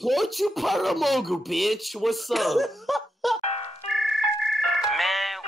Go to Paramogu, bitch. What's up? Man,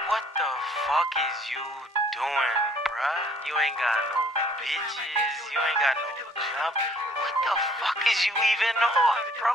what the fuck is you doing, bruh? You ain't got no bitches, you ain't got no job. What the fuck is you even on, bro?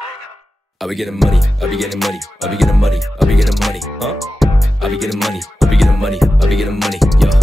I be getting money, I be getting money, I be getting money, I be getting money, huh? I be getting money, I be getting money, I be getting money, yeah.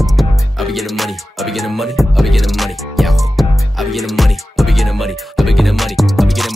I be getting money, I be getting money, I be getting money, yeah. I be getting money, I be getting money, I be getting money, I be getting money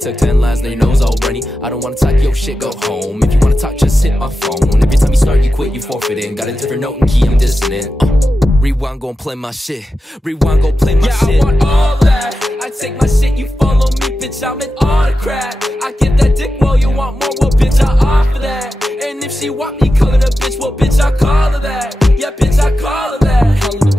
Took 10 lines, now your nose all runny. I don't wanna talk your shit, go home. If you wanna talk, just hit my phone. Every time you start, you quit, you forfeit forfeiting. Got a different note and key, I'm dissonant. Uh, rewind, gon' play my shit. Rewind, gon' play my yeah, shit. I want all that. I take my shit, you follow me, bitch. I'm an autocrat. I get that dick, well, you want more, well, bitch, I offer that. And if she want me, calling her bitch, well, bitch, I call her that. Yeah, bitch, I call her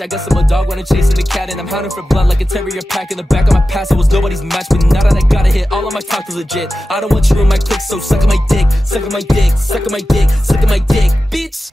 I guess I'm a dog when I'm chasing the cat, and I'm hunting for blood like a terrier pack. In the back of my past, I was nobody's match, but now that I gotta hit, all of my talk is legit. I don't want you in my clique, so suck on my dick, suck on my dick, suck on my dick, suck on my dick, bitch.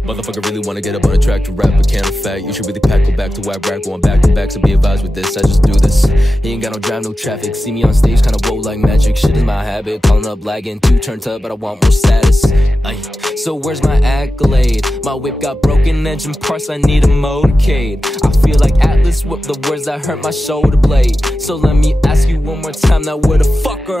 Motherfucker really wanna get up on a track to rap, but can't in fact. You should really pack, go back to whack rap, going back to back. So be advised with this, I just do this. He ain't got no drive, no traffic. See me on stage, kinda whoa like magic. Shit is my habit, calling up lagging. Two turned up, but I want more status. Ay. So where's my accolade? My whip got broken engine parts, I need a motorcade. I feel like Atlas whipped the words that hurt my shoulder blade. So let me ask you one more time, now where the fuck are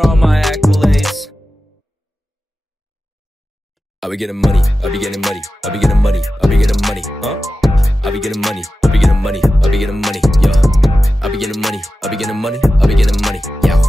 all my accolades? I be getting money, I be getting money, I be getting money, I be getting money, huh? I be getting money, I be getting money, I be getting money, yeah. I be getting money, I be getting money, I be getting money, yeah.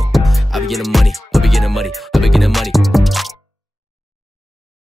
I be getting money, I be getting money, I be getting money,